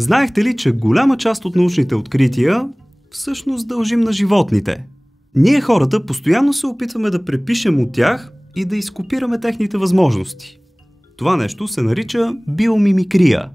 Знаехте ли, че голяма част от научните открития всъщност дължим на животните? Ние хората постоянно се опитваме да препишем от тях и да изкопираме техните възможности. Това нещо се нарича биомимикрия.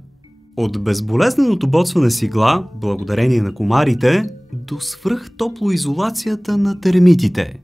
От безболезненото боцване с игла, благодарение на комарите, до свръх топлоизолацията на термитите.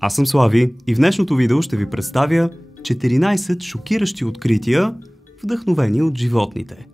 Аз съм Слави и в днешното видео ще ви представя 14 шокиращи открития, вдъхновени от животните.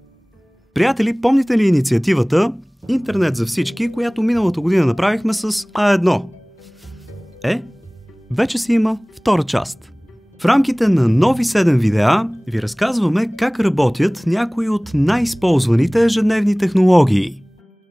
Приятели, помните ли инициативата Интернет за всички, която миналата година направихме с А1? Е, вече си има втора част. В рамките на нови 7 видеа ви разказваме как работят някои от най-използваните ежедневни технологии.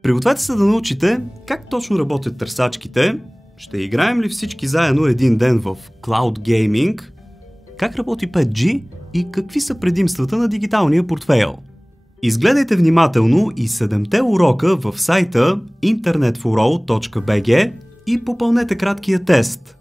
Пригответе се да научите как точно работят търсачките, ще играем ли всички заедно един ден в Cloud Gaming, как работи 5G и какви са предимствата на дигиталния портфейл. Изгледайте внимателно и 7-те урока в сайта internetforall.bg и попълнете краткия тест.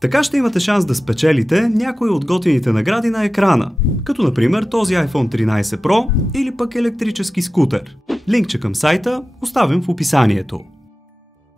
Така ще имате шанс да спечелите някои от готините награди на екрана, като например този iPhone 13 Pro или пък електрически скутер. Линкче към сайта оставям в описанието.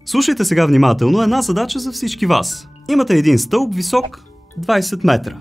Слушайте сега внимателно една задача за всички вас. Имате един стълб висок 20 метра.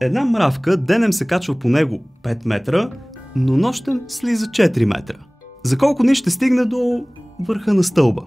Една мравка денем се качва по него 5 метра, но нощем слиза 4 метра. За колко дни ще стигне до върха на стълба?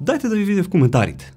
Дайте да ви видя в коментарите.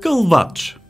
Кълвач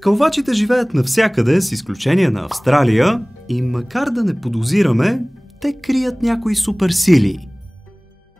Кълвачите живеят навсякъде, с изключение на Австралия, и макар да не подозираме, те крият някои суперсили.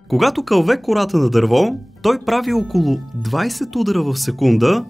Когато кълве кората на дърво, той прави около 20 удара в секунда,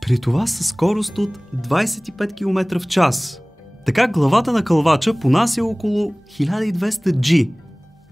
при това със скорост от 25 км в час. Така главата на кълвача понася около 1200 G.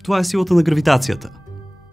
Това е силата на гравитацията.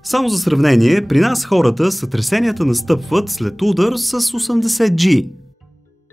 Само за сравнение, при нас хората сътресенията настъпват след удар с 80 G.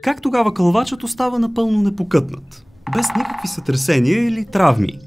Как тогава кълвачът остава напълно непокътнат? Без никакви сътресения или травми?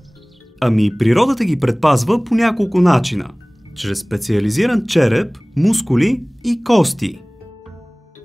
Ами природата ги предпазва по няколко начина. Чрез специализиран череп, мускули и кости.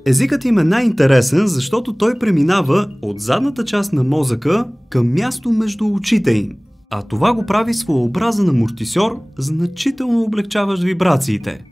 Езикът им е най-интересен, защото той преминава от задната част на мозъка към място между очите им. А това го прави своеобразен амортисьор, значително облегчаващ вибрациите.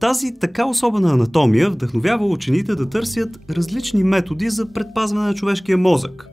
Тази така особена анатомия вдъхновява учените да търсят различни методи за предпазване на човешкия мозък.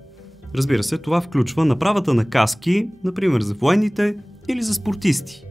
Разбира се, това включва направата на каски, например за военните или за спортисти.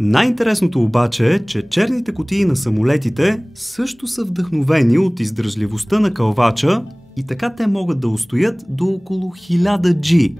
Най-интересното обаче е, че черните котии на самолетите също са вдъхновени от издръжливостта на кълвача и така те могат да устоят до около 1000 G.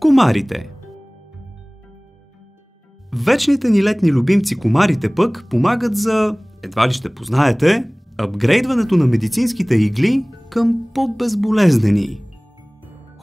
Комарите Вечните ни летни любимци комарите пък помагат за, едва ли ще познаете, апгрейдването на медицинските игли към по-безболезнени.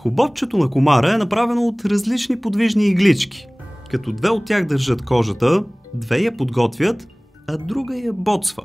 Хоботчето на комара е направено от различни подвижни иглички, като две от тях държат кожата, две я подготвят, а друга я боцва.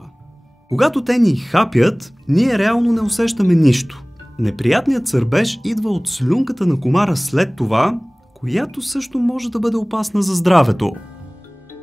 Когато те ни хапят, ние реално не усещаме нищо. Неприятният сърбеж идва от слюнката на комара след това, която също може да бъде опасна за здравето.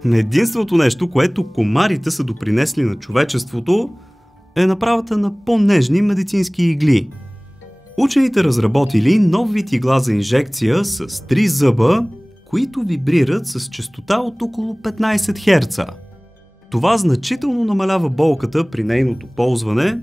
Единственото нещо, което комарите са допринесли на човечеството, е направата на по-нежни медицински игли – Учените разработили нов вид игла за инжекция с три зъба, които вибрират с частота от около 15 Hz. Това значително намалява болката при нейното ползване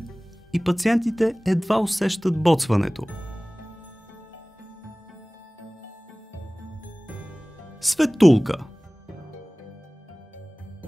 и пациентите едва усещат боцването. Светулка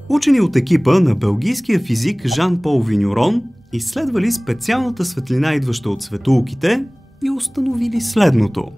Учени от екипа на белгийския физик Жан-Пол Виньорон изследвали специалната светлина, идваща от светулките, и установили следното.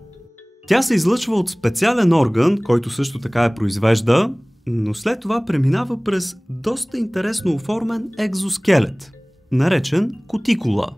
Тя се излъчва от специален орган, който също така я произвежда, но след това преминава през доста интересно оформен екзоскелет, наречен кутикула.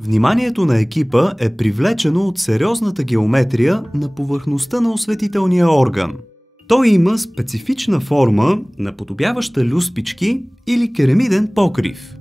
Вниманието на екипа е привлечено от сериозната геометрия на повърхността на осветителния орган. Той има специфична форма, наподобяваща люспички или керамиден покрив.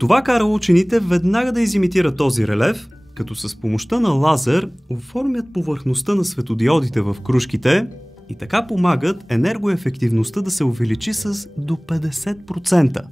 Това кара учените веднага да изимитират този релеф като с помощта на лазер оформят повърхността на светодиодите в кружките и така помагат енергоефективността да се увеличи с до 50%,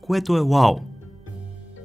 което е вау.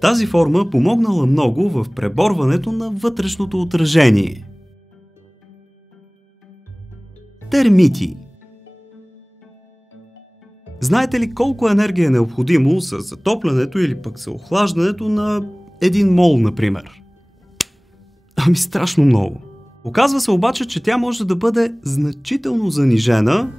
Тази форма помогнала много в преборването на вътрешното отражение. Термити Знаете ли колко енергия е необходимо за затоплянето или пък за охлаждането на един мол, например? Ами страшно много. Оказва се обаче, че тя може да бъде значително занижена,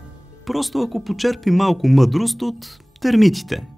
просто ако почерпи малко мъдрост от термитите.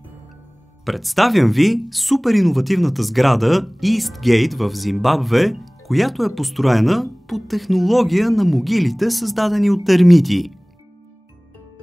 Представям ви супер иновативната сграда Eastgate в Зимбабве, която е построена по технология на могилите, създадени от термити.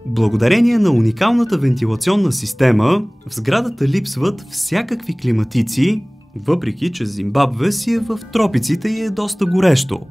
Благодарение на уникалната вентилационна система, в сградата липсват всякакви климатици, въпреки че Зимбабве си е в тропиците и е доста горещо.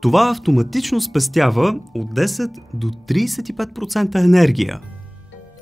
Това автоматично спестява от 10 до 35% енергия.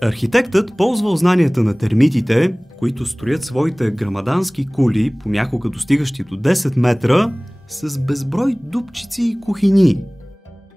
Архитектът ползвал знанията на термитите, които строят своите грамадански кули, понякога достигащи до 10 метра, с безброй дупчици и кухини.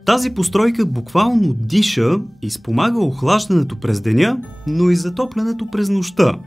Тази постройка буквално диша и спомага охлаждането през деня, но и затоплянето през нощта.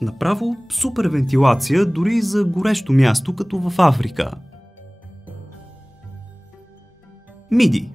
Направо супер вентилация дори за горещо място, като в Африка. Миди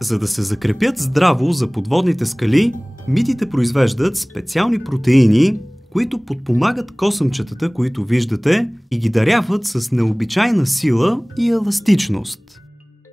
За да се закрепят здраво за подводните скали, мидите произвеждат специални протеини, които подпомагат косъмчетата, които виждате, и ги даряват с необичайна сила и еластичност.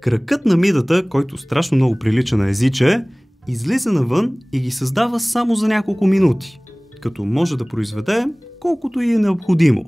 Кръкът на мидата, който страшно много прилича на езиче, излиза навън и ги създава само за няколко минути, като може да произведе колкото и е необходимо.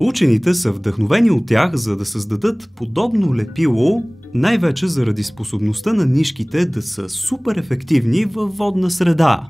Учените са вдъхновени от тях, за да създадат подобно лепило, най-вече заради способността на нишките да са супер ефективни във водна среда.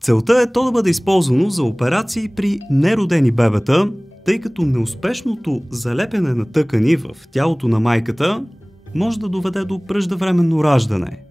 Целта е то да бъде използвано за операции при неродени бебета, тъй като неуспешното залепяне на тъкани в тялото на майката може да доведе до преждевременно раждане.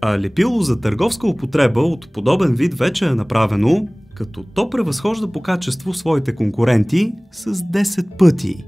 А лепило за търговска употреба от подобен вид вече е направено, като то превъзхожда по качество своите конкуренти с 10 пъти.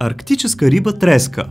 Арктическа риба треска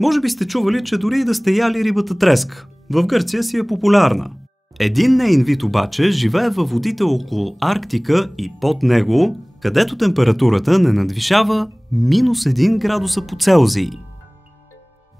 Може би сте чували, че дори и да сте яли рибата треска. В Гърция си е популярна. Един нейн вид обаче живее във водите около Арктика и под него, където температурата не надвишава минус 1 градуса по Целзий.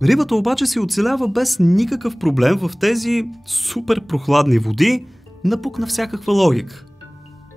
Рибата обаче си оцелява без никакъв проблем в тези супер прохладни води, напук на всякаква логика.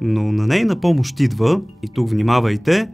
Но на нейна помощ идва, и тук внимавайте,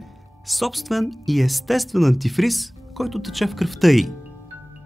собствен и естествен антифриз, който тече в кръвта й.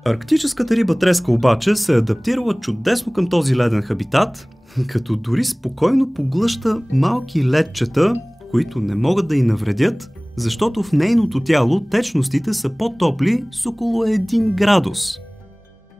Арктическата риба треска обаче се е адаптирала чудесно към този леден хабитат, като дори спокойно поглъща малки ледчета, които не могат да й навредят, защото в нейното тяло течностите са по-топли с около 1 градус.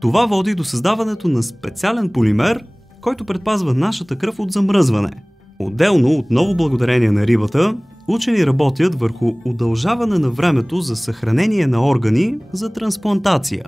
Това води до създаването на специален полимер, който предпазва нашата кръв от замръзване. Отделно, отново благодарение на рибата, учени работят върху удължаване на времето за съхранение на органи за трансплантация.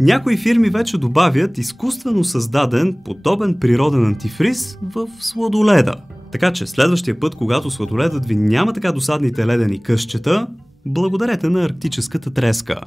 Някои фирми вече добавят изкуствено създаден подобен природен антифриз в сладоледа – така че следващия път, когато сладоледът ви няма така досадните ледени къщета, благодарете на арктическата треска.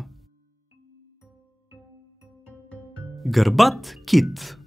Гърбат кит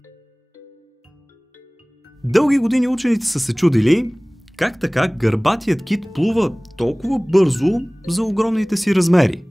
Дълги години учените са се чудили как така гърбатият кит плува толкова бързо за огромните си размери.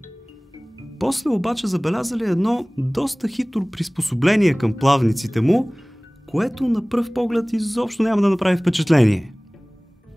После обаче забелязали едно доста хитро приспособление към плавниците му – което на пръв поглед изобщо няма да направи впечатление.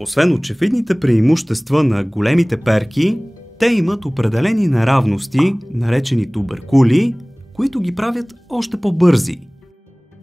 Освен очевидните преимущества на големите перки, те имат определени неравности, наречени туберкули, които ги правят още по-бързи.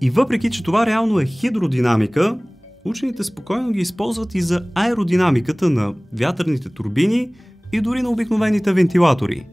И въпреки, че това реално е хидродинамика, учените спокойно ги използват и за аеродинамиката на вятърните турбини и дори на обикновените вентилатори.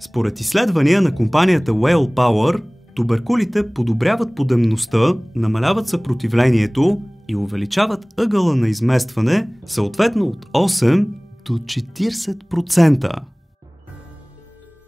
Според изследвания на компанията Whale Power, Туберкулите подобряват подемността, намаляват съпротивлението и увеличават ъгъла на изместване, съответно от 8 до 40%.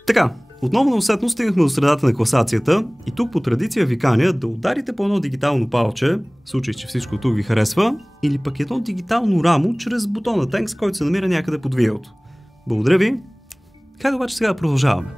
Така, отново на усетно стигнахме до средата на класацията и тук по традиция ви каня да ударите по едно дигитално палче, в случай, че всичко тук ви харесва, или пък едно дигитално рамо чрез бутона Thanks, който се намира някъде под видеото. Благодаря ви. Хайде обаче сега да продължаваме.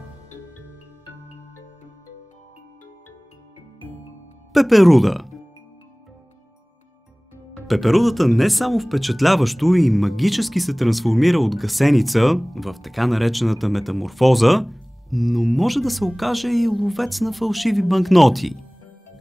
Пеперуда Пеперудата не само впечатляващо и магически се трансформира от гасеница в така наречената метаморфоза, но може да се окаже и ловец на фалшиви банкноти.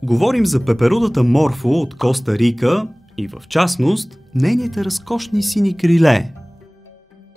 Говорим за пеперудата Морфо от Коста Рика и в частност нейните разкошни сини криле.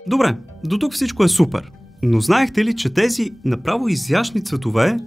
Добре, до тук всичко е супер. Но знаехте ли, че тези направо изящни цветове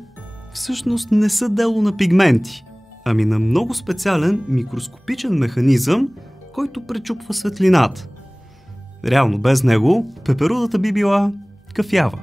всъщност не са дело на пигменти, ами на много специален микроскопичен механизъм, който пречупва светлината. Реално без него пеперудата би била кафява.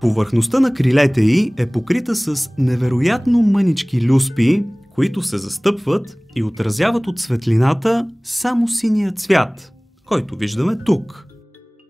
Повърхността на крилете й е покрита с невероятно мънички люспи, които се застъпват и отразяват от светлината само синия цвят, който виждаме тук.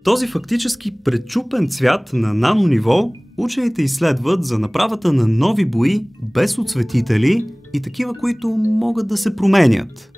Този фактически пречупен цвят на нано ниво учените изследват за направата на нови бои без отсветители и такива, които могат да се променят.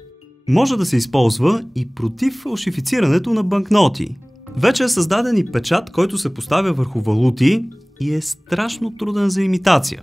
Може да се използва и против фалшифицирането на банкноти. Вече е създаден и печат, който се поставя върху валути и е страшно труден за имитация.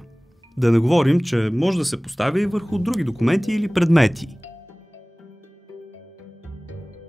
Да не говорим, че може да се поставя и върху други документи или предмети.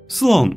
Слон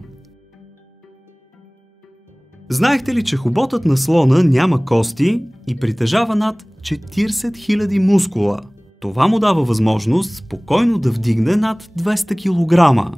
Знаехте ли, че хоботът на слона няма кости и притежава над 40 000 мускула? Това му дава възможност спокойно да вдигне над 200 кг.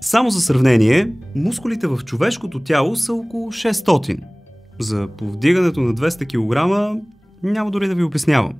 Само за сравнение, мускулите в човешкото тяло са около 600. За повдигането на 200 кг няма дори да ви обяснявам.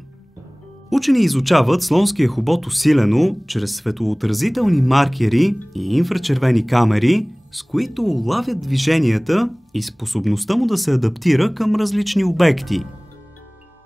Учени изучават слонския хобот усилено чрез светоотразителни маркери и инфрачервени камери, с които улавят движенията и способността му да се адаптира към различни обекти.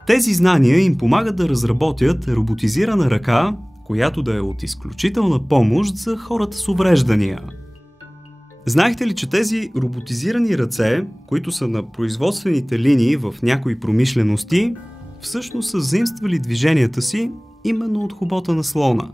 Тези знания им помагат да разработят роботизирана ръка, която да е от изключителна помощ за хората с увреждания. Знаехте ли, че тези роботизирани ръце, които са на производствените линии в някои промишлености, всъщност са заимствали движенията си именно от хобота на слона.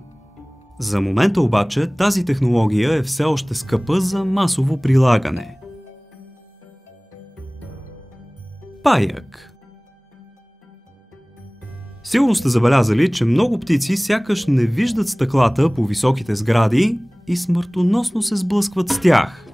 За момента обаче тази технология е все още скъпа за масово прилагане. Паяк Сигурно сте забелязали, че много птици сякаш не виждат стъклата по високите сгради и смъртоносно се сблъскват с тях.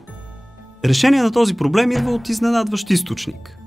Решение на този проблем идва от изненадващ източник.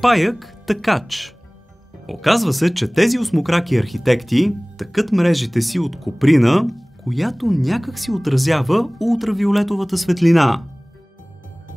Паяк – тъкач – Оказва се, че тези осмокраки архитекти тъкат мрежите си от коприна, която някак си отразява ултравиолетовата светлина.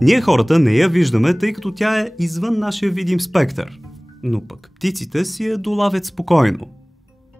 Ние хората не я виждаме, тъй като тя е извън нашия видим спектър, но пък птиците си я долавят спокойно.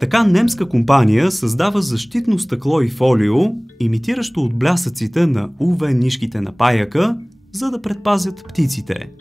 Така немска компания създава защитно стъкло и фолио, имитиращо от блясъците на УВ нишките на паяка, за да предпазят птиците –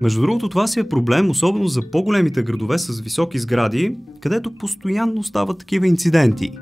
между другото, това си е проблем, особено за по-големите градове с високи сгради, където постоянно стават такива инциденти.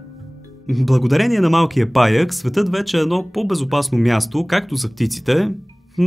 Благодарение на малкия паяк, светът вече е едно по-безопасно място, както за птиците,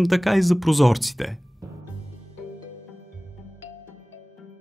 така и за прозорците.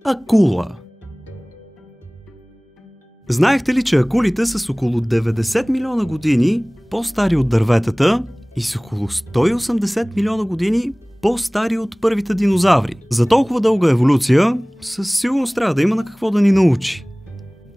Акула Знаехте ли, че акулите са с около 90 милиона години по-стари от дърветата и с около 180 милиона години по-стари от първите динозаври. За толкова дълга еволюция, със сигурност трябва да има на какво да ни научи.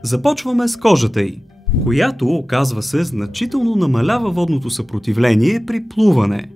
Започваме с кожата й, която, оказва се, значително намалява водното съпротивление при плуване.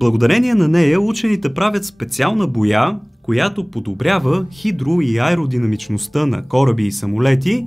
Благодарение на нея учените правят специална боя, която подобрява хидро- и аеродинамичността на кораби и самолети,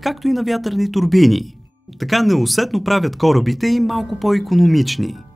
както и на вятърни турбини. Така неусетно правят корабите и малко по-економични –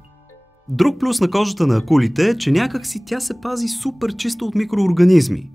Друг плюс на кожата на акулите е, че някак си тя се пази супер чиста от микроорганизми,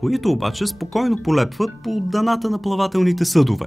които обаче спокойно полепват по даната на плавателните съдове.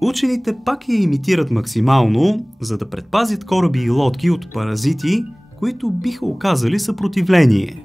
Учените пак я имитират максимално, за да предпазят кораби и лодки от паразити, които биха оказали съпротивление.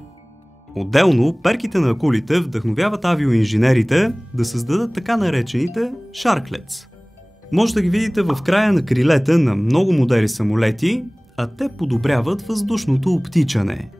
Отделно, перките на акулите вдъхновяват авиоинженерите да създадат така наречените шарклец. Може да ги видите в края на крилете на много модели самолети а те подобряват въздушното обтичане.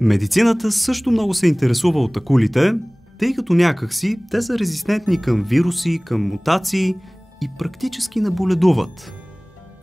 Медицината също много се интересува от акулите, тъй като някакси те са резистентни към вируси, към мутации и практически не боледуват.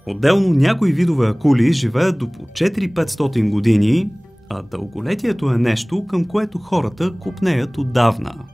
Отделно някои видове акули живеят до по 4-500 години, а дълголетието е нещо, към което хората купнеят отдавна.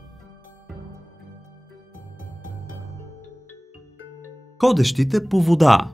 Ходещите по вода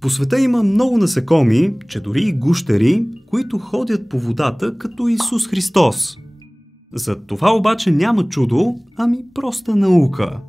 По света има много насекоми, че дори и гущери, които ходят по водата като Исус Христос. За това обаче няма чудо, ами проста наука.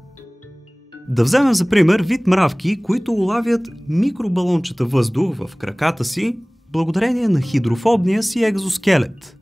Да вземем за пример вид мравки, които улавят микробалончета въздух в краката си, благодарение на хидрофобния си екзоскелет.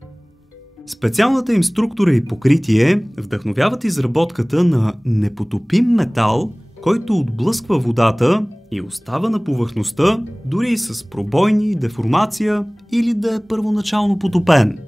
Специалната им структура и покритие вдъхновяват изработката на непотопим метал, който отблъсква водата и остава на повърхността, дори и с пробойни, деформация или да е първоначално потопен.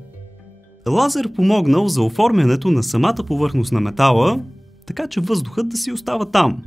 Лазер помогнал за оформянето на самата повърхност на метала, така че въздухът да си остава там.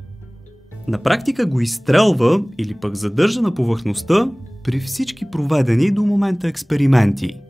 На практика го изстрелва или пък задържа на повърхността при всички проведени до момента експерименти.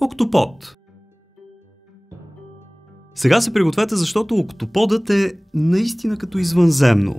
Октопод Сега се пригответе, защото октоподът е наистина като извънземно.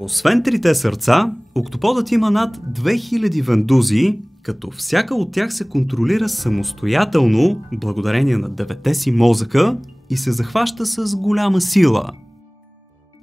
Освен трите сърца, октоподът има над 2000 вендузи, като всяка от тях се контролира самостоятелно, благодарение на девете си мозъка и се захваща с голяма сила.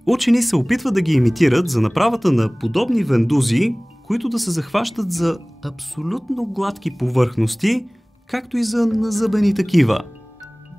Учени се опитват да ги имитират за направата на подобни вендузи, които да се захващат за абсолютно гладки повърхности, както и за назъбени такива.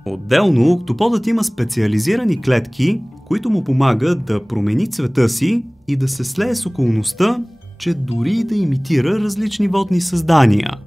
Отделно, октоподът има специализирани клетки, които му помагат да промени цвета си и да се слее с околността, че дори да имитира различни водни създания.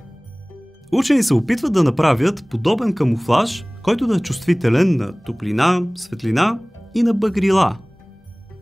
Учени се опитват да направят подобен камуфлаж, който да е чувствителен на топлина, светлина и на бъгрила.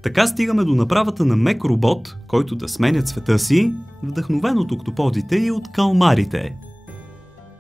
Така стигаме до направата на мек робот, който да сменя цвета си, вдъхновен от октоподите и от калмарите –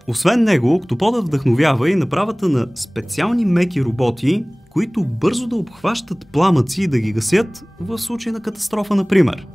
освен него, Октопода вдъхновява и направата на специални меки роботи, които бързо да обхващат пламъци и да ги гасят в случай на катастрофа, например.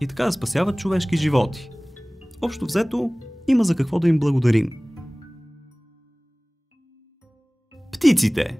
И така да спасяват човешки животи. Общо взето, има за какво да им благодарим. Птиците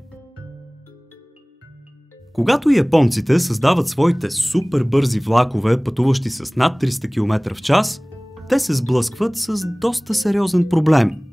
Когато японците създават своите супер бързи влакове, пътуващи с над 300 км в час, те се сблъскват с доста сериозен проблем –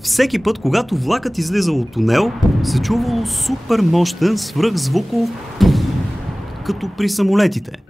всеки път, когато влакът излизал от тунел, се чувало супер мощен свръхзвуков като при самолетите.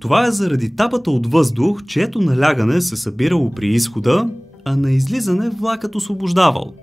Това е заради тапата от въздух, чието налягане се събирало при изхода, а на излизане влакът освобождавал.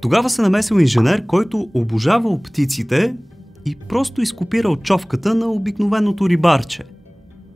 Тогава се намесил инженер, който обожавал птиците и просто изкопирал човката на обикновеното рибарче.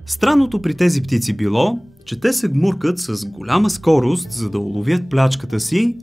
Странното при тези птици било, че те се гмуркат с голяма скорост, за да уловят плячката си,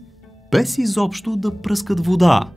без изобщо да пръскат вода.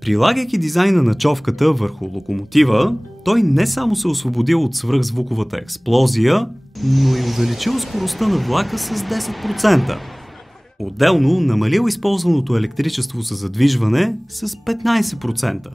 Прилагайки дизайна на човката върху локомотива, той не само се освободил от свръхзвуковата експлозия, но и увеличил скоростта на влака с 10%. Отделно намалил използваното електричество за задвижване с 15%.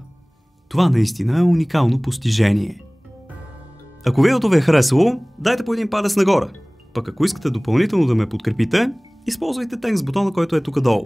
Това наистина е уникално постижение. Ако видеото ви е харесало, дайте по един палец нагоре. Пък ако искате допълнително да ме подкрепите, използвайте текст бутона, който е тук долу.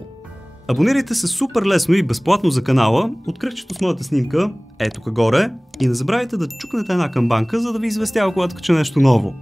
Абонирайте се супер лесно и безплатно за канала от кръгчето с моята снимка, е тук горе, и не забравяйте да чукнете една камбанка, за да ви известява когато кача нещо ново.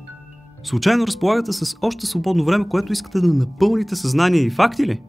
Случайно разполагате с още свободно време, което искате да напълните съзнание и факти ли?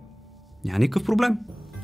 Няма никакъв проблем.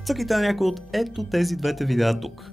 Цъкайте на някой от ето тези двете видеа тук.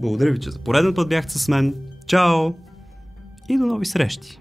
Благодаря ви, че за пореден път бяхте с мен. Чао! И до нови срещи!